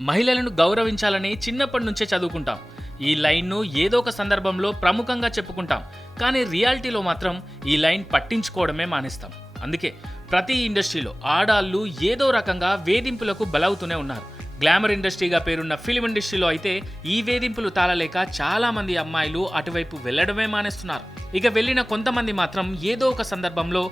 మహిళలను గౌరవించాలని చిన్నప్పటి నుంచే చదువుకుంటాం. ఈ లైన్ను ఏదో ఒక సందర్భంలో ప్రముఖంగా చెప్పుకుంటాం. కానీ రియాలిటీలో మాత్రం ఈ లైన్ పట్టించుకోవడమే మానేస్తాం. అందుకే ప్రతి ఇండస్ట్రీలో ఆడాళ్ళు ఏదో రకంగా వేధింపులకు బలవుతూనే ఉన్నారు. గ్లామర్ ఇండస్ట్రీగా పేరున్న ఫిలిం ఇండస్ట్రీలో అయితే ఈ వేధింపులు తాళలేక చాలామంది అమ్మాయిలు అటువైపు వెళ్ళడమే మానేస్తున్నారు. ఇక వెళ్ళిన కొంతమంది మాత్రం ఏదో ఒక సందర్భంలో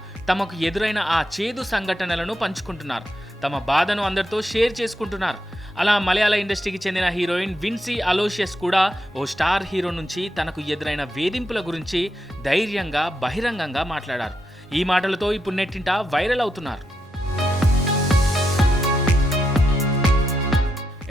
తమకు ఎదురైన ఆ చేదు సంఘటనలను పంచుకుంటున్నారు. తమ బాధను అందరితో షేర్ చేసుకుంటున్నారు. అలా మలయాళ ఇండస్ట్రీకి చెందిన హీరోయిన్ విన్సీ అలోషియస్ కూడా ఓ స్టార్ హీరో నుంచి తనకు ఎదురైన వేధింపుల గురించి ధైర్యంగా బహిరంగంగా మాట్లాడారు. ఈ మాటలతో ఇప్పుడు నెట్టింట వైరల్ అవుతున్నారు.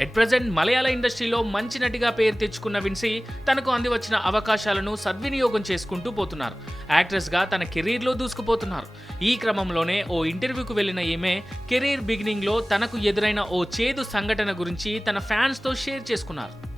ఎట్ ప్రజెంట్ మలయాళ ఇండస్ట్రీలో మంచి నటిగా పేరు తెచ్చుకున్న విన్సీ తనకు అంది వచ్చిన అవకాశాలను సద్వినియోగం చేసుకుంటూ పోతున్నారు. యాక్ట్రెస్గా తన కెరీర్లో దూసుకుపోతున్నారు. ఈ క్రమంలోనే ఓ ఇంటర్వ్యూకు వెళ్ళిన ఈమె కెరీర్ బిగినింగ్లో తనకు ఎదురైన ఓ చేదు సంఘటన గురించి తన ఫ్యాన్స్తో షేర్ చేసుకున్నారు.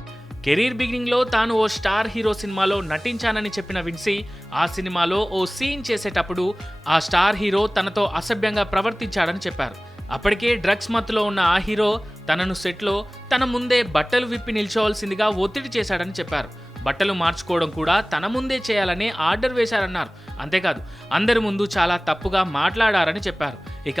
కెరీర్ బిగినింగ్లో తాను ఓ స్టార్ హీరో సినిమాలో నటించానని చెప్పిన విన్సీ ఆ సినిమాలో ఓ సీన్ చేసేటప్పుడు ఆ స్టార్ హీరో తనతో అసభ్యంగా ప్రవర్తించాడని చెప్పారు. అప్పటికే డ్రగ్స్ మత్తులో ఉన్న ఆ హీరో తనను సెట్లో తన ముందే బట్టలు విప్పి నిల్చోవాల్సిందిగా ఒత్తిడి చేశాడని చెప్పారు. బట్టలు మార్చుకోవడం కూడా తన ముందే చేయాలని ఆర్డర్ వేశారన్నారు. అంతేకాదు అందరి ముందు చాలా తప్పుగా మాట్లాడారని చెప్పారు. ఇక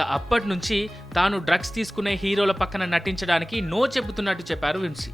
అప్పటి నుంచి తాను డ్రగ్స్ తీసుకునే హీరోల పక్కన నటించడానికి నో చెబుతున్నట్టు చెప్పారు విన్సీ.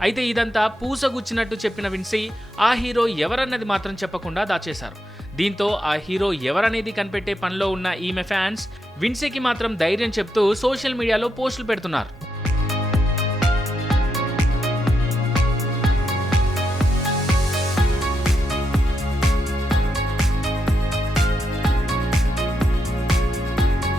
అయితే ఇదంతా పూసగుచ్చినట్టు చెప్పిన విన్సీ ఆ హీరో ఎవరన్నది మాత్రం చెప్పకుండా దాచేశారు. దీంతో ఆ హీరో ఎవరనేది కనిపెట్టే పనిలో ఉన్న ఈమె ఫ్యాన్స్ విన్సీకి మాత్రం ధైర్యం చెప్తూ సోషల్ మీడియాలో పోస్టులు పెడుతున్నారు.